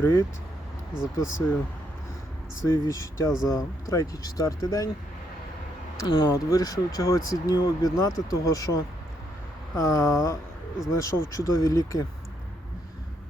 Привіт! Записую свої відчуття за третій-четвертий день. От, вирішив чого ці дні об'єднати, того що а, знайшов чудові ліки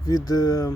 від, е,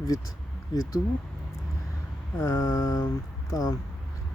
від YouTube. Е, там.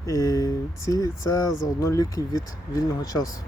І ці, це заодно ліки від вільного часу.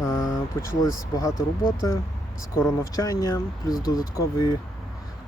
Е, почалось багато роботи, скоро навчання, плюс додаткові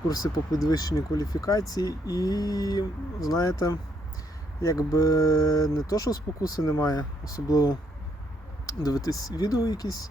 курси по підвищенню кваліфікації. І знаєте, якби не то, що спокуси немає, особливо дивитись відео якісь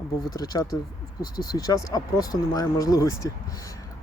або витрачати впусту свій час, а просто немає можливості.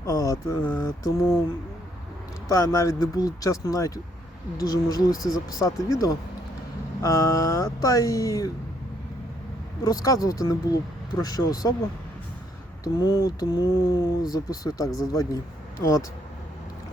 От, е, тому та, навіть не було, чесно, навіть дуже можливості записати відео. А, та і розказувати не було про що особо. Тому, тому записую так за два дні. От.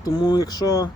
Тому якщо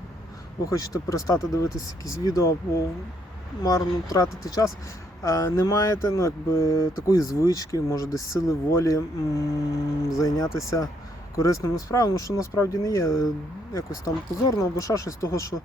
ви хочете перестати дивитися якісь відео або марно тратити час, не маєте ну, якби, такої звички, може десь сили волі м, зайнятися корисними справами, що насправді не є е, якось там позорно або ще щось того, що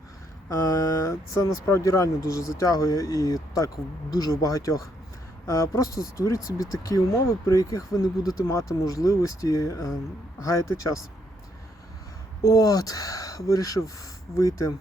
е, це насправді реально дуже затягує і так дуже в багатьох. Е, Просто створіть собі такі умови, при яких ви не будете мати можливості е, гаяти час. От, вирішив вийти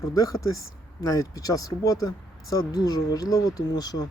продихатись навіть під час роботи. Це дуже важливо, тому що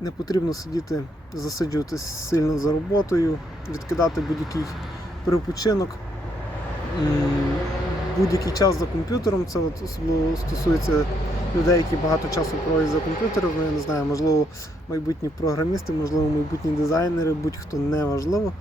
не потрібно сидіти, засиджуватись сильно за роботою, відкидати будь-який перепочинок. Будь-який час за комп'ютером, це от особливо стосується людей, які багато часу проводять за комп'ютером. Ну, я не знаю, можливо, майбутні програмісти, можливо, майбутні дизайнери, будь-хто неважливо.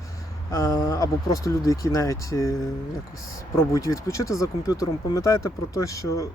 Або просто люди, які навіть е, якось пробують відпочити за комп'ютером. Пам'ятайте про те, що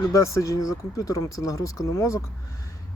любе сидження за комп'ютером це нагрузка на мозок.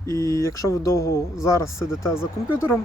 І якщо ви довго зараз сидите за комп'ютером,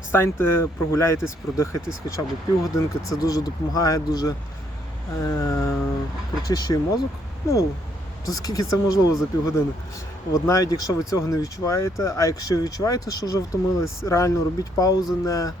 встаньте, прогуляйтесь, продихайтесь хоча б півгодинки. Це дуже допомагає, дуже прочищує мозок. Ну, наскільки це можливо за півгодини. От навіть якщо ви цього не відчуваєте, а якщо відчуваєте, що вже втомились, реально робіть паузу, не,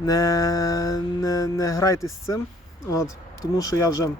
не, не, не грайтесь з цим. От, тому що я вже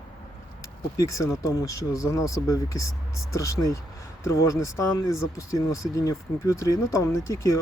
попікся на тому, що загнав себе в якийсь страшний тривожний стан із-за постійного сидіння в комп'ютері. Ну там не тільки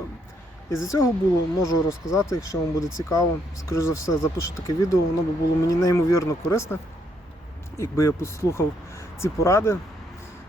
із-за цього було, можу розказати, якщо вам буде цікаво. Скоріше за все, запишу таке відео, воно би було мені неймовірно корисне, якби я послухав ці поради,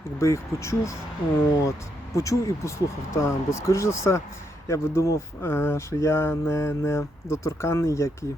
якби їх почув. От, почув і послухав. Та, бо, скоріш за все, я би думав, е, що я не, не доторканий, як і.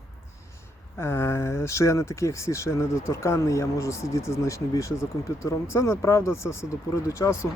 Е, що я не такий, як всі, що я недоторканний, я можу сидіти значно більше за комп'ютером. Це неправда, це все до пори до часу.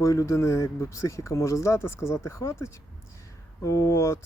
Е, людини якби, психіка може здати, сказати хватить. От.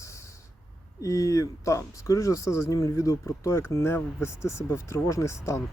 І так, скоріш за все, зазнімлю відео про те, як не ввести себе в тривожний стан.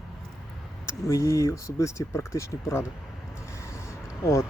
Мої особисті практичні поради. От.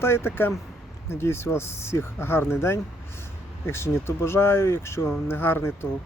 Та й таке. Надіюсь, у вас всіх гарний день. Якщо ні, то бажаю. Якщо не гарний, то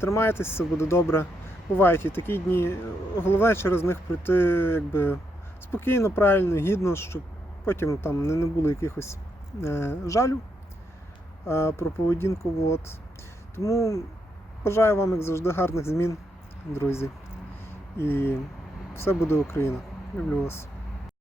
тримайтесь, все буде добре. Бувають і такі дні. Головне через них пройти якби, спокійно, правильно, гідно, щоб потім там не, не було якихось е, жалю е, про поведінку. От. Тому бажаю вам, як завжди, гарних змін, друзі. І все буде Україна. Люблю вас.